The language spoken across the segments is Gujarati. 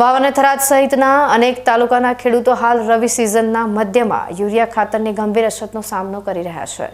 વાવ સહિતના અનેક તાલુકાના ખેડૂતો હાલ રવિ સિઝનના મધ્યમાં યુરિયા ખાતરની ગંભીર અછતનો સામનો કરી રહ્યા છે.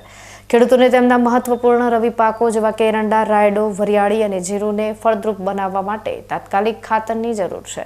ખેડૂતોને તેમના મહત્વપૂર્ણ રવિ પાકો જેવા કે એરંડા રાયડો, વરિયાળી અને જીરુને ફળદ્રુપ બનાવવા માટે તાત્કાલિક ખાતરની જરૂર છે.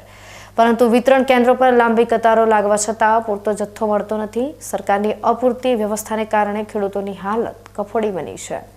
પરંતુ વિતરણ કેન્દ્રો પર લાંબી કતારો લાગવા છતાં પૂરતો જથ્થો મળતો નથી. સરકારની અપૂરતી વ્યવસ્થાને કારણે ખેડૂતોની હાલત કફોડી બની છે.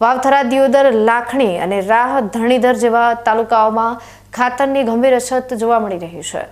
વાવથરા, દિયોદર, લાખણી અને રાહ ધણીધર જેવા તાલુકાઓમાં ખાતરની ગંભીર અછત જોવા મળી રહી છે.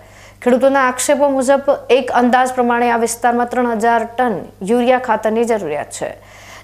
ખેડૂતોના આક્ષેપો મુજબ એક અંદાજ પ્રમાણે આ વિસ્તારમાં ત્રણ હજાર ટન યુરિયા ખાતરની જરૂરિયાત છે.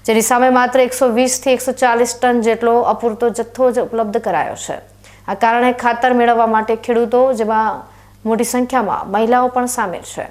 જેની સામે માત્ર એકસો વીસથી એકસો ચાલીસ ટન જેટલો અપૂરતો જથ્થો જ ઉપલબ્ધ કરાયો છે. આ કારણે ખાતર મેળવવા માટે ખેડૂતો જેમાં મોટી સંખ્યામાં મહિલાઓ પણ સામેલ છે.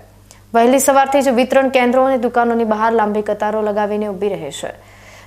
વહેલી સવારથી જ વિતરણ કેન્દ્રો અને દુકાનોની બહાર લાંબી કતારો લગાવીને ઊભી રહે છે.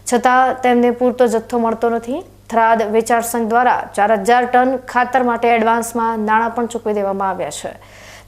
છતાં તેમને પૂરતો જથ્થો મળતો નથી. થરાદ વેચાણ સંઘ દ્વારા ચાર હજાર ટન ખાતર માટે એડવાન્સમાં નાણાં પણ ચૂકવી દેવામાં આવ્યા છે.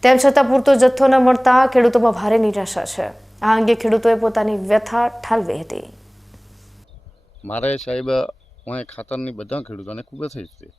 તેમ છતાં પૂરતો જથ્થો ન મળતા ખેડૂતોમાં ભારે નિરાશા છે. આ અંગે ખેડૂતોએ પોતાની વ્યથા ઠાલવી હતી. મારે સાહેબ, હું ખાતરની બધા ખેડૂતોને ખૂબ જ થઈ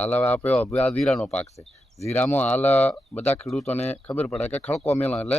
હાલ આપ્યો હવે આ જીરાનો પાક છે. જીરામાં હાલ બધા ખેડૂતોને ખબર પડે કે ખડકો મેળો એટલે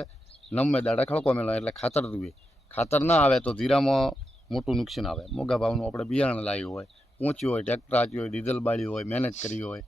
નમે દાડા ખડકો મેળો એટલે ખાતર દુવે. ખાતર ના આવે તો જીરામાં મોટું નુકસાન આવે. મોંઘા ભાવનું આપણે બિયારણ લાવ્યું હોય પહોંચ્યું હોય, ટ્રેક્ટર આચ્યું હોય, ડીઝલ બાળ્યું હોય, મહેનત કરી હોય,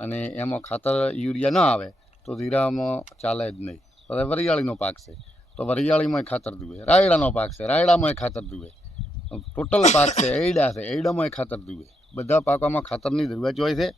અને એમાં ખાતર યુરિયા ના આવે, તો ધીરામાં ચાલે જ નહીં. હવે વરિયાળીનો પાક છે, તો વરિયાળીમાંય ખાતર દુવે, રાયડાનો પાક છે, રાયડામાંય ખાતર દુવે. ટોટલ પાક છે એડા છે એડામાંય ખાતર દુવે. બધા પાકોમાં ખાતરની જરૂરિયાત હોય છે.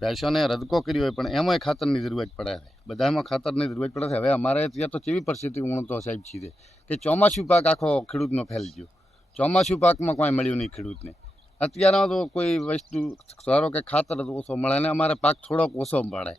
ભેંસોને રદકો કર્યો હોય, પણ એમાંય ખાતરની જરૂરિયાત પડે છે. બધામાં ખાતરની જરૂરિયાત પડે છે. હવે અમારે ત્યાં તો કેવી પરિસ્થિતિ ઉણતો સાહેબ છે કે ચોમાસું પાક આખો ખેડૂતનો ફેલ ગયો. ચોમાસું પાકમાં કોઈ મળ્યું નહીં ખેડૂતને. અત્યારમાં તો કોઈ વસ્તુ સારો કે ખાતર ઓછો મળે અને અમારે પાક થોડોક ઓછો મળે.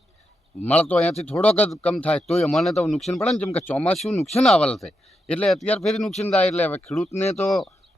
મળતો અહીંયાથી થોડોક જ કમ થાય, તોય અમને તો નુકસાન પડે ને, જેમ કે ચોમાસું નુકસાન આવેલ છે. એટલે અત્યારે ફેરી નુકસાન થાય, એટલે હવે ખેડૂતને તો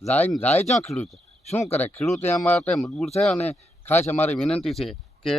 જાય જાય જ્યાં ખેડૂત. શું કરે? ખેડૂત એ માટે મજબૂર છે અને ખાસ અમારી વિનંતી છે કે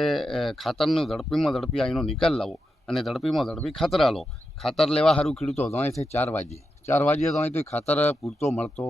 ખાતરનું ઝડપીમાં ઝડપી અહીંનો નિકાલ લાવો અને ઝડપીમાં ઝડપી ખાતર આલો. ખાતર લેવા સારું ખેડૂતો જાય છે ચાર વાગે. ચાર વાગ્યે તો અહીંથી ખાતર પૂરતો મળતો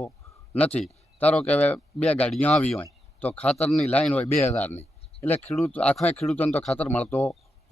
નથી. ધારો કે હવે બે ગાડીઓ આવી હોય, તો ખાતરની લાઈન હોય બે હજારની. એટલે ખેડૂત, આખા ખેડૂતોને તો ખાતર મળતો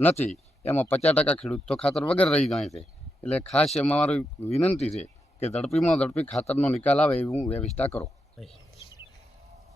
નથી. એમાં પચાસ ટકા ખેડૂત તો ખાતર વગર રહી જાય છે. એટલે ખાસ એમાં મારી વિનંતી છે કે ઝડપીમાં ઝડપી ખાતરનો નિકાલ આવે એવું વ્યવસ્થા કરો.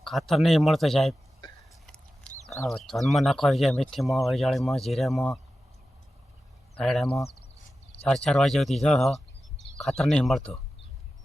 ખાતર નહીં મળતો સાહેબ. ધનમાં નાખવા જાય મેથીમાં વરિયાળીમાં, જીરામાં, રાયડામાં. ચાર ચાર વાગ્યા સુધી ખાતર નહીં મળતું.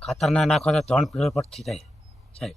ખાતર ના નાખો તો ત્રણ પીળો પડતી થાય. સાહેબ,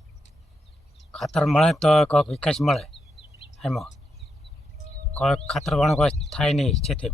ખાતર મળે તો કોઈક વિકાસ મળે. એમાં કોઈ ખાતરવાળો કોઈ થાય નહીં છે તેમ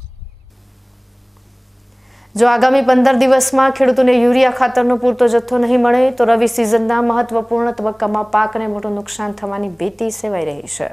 જો આગામી પંદર દિવસમાં ખેડૂતોને યુરિયા ખાતરનો પૂરતો જથ્થો નહીં મળે, તો રવિ સિઝનના મહત્વપૂર્ણ તબક્કામાં પાકને મોટું નુકસાન થવાની ભીતિ સેવાઈ રહી છે.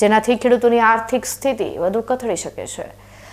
જેનાથી ખેડૂતોની આર્થિક સ્થિતિ વધુ કથળી શકે છે.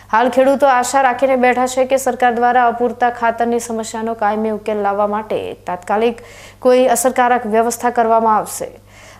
હાલ ખેડૂતો આશા રાખીને બેઠા છે કે સરકાર દ્વારા અપૂરતા ખાતરની સમસ્યાનો કાયમી ઉકેલ લાવવા માટે તાત્કાલિક કોઈ અસરકારક વ્યવસ્થા કરવામાં આવશે.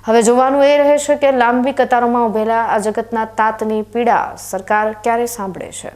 હવે જોવાનું એ રહે છે કે લાંબી કતારોમાં ઉભેલા આ જગતના તાતની પીડા સરકાર ક્યારે સાંભળે છે?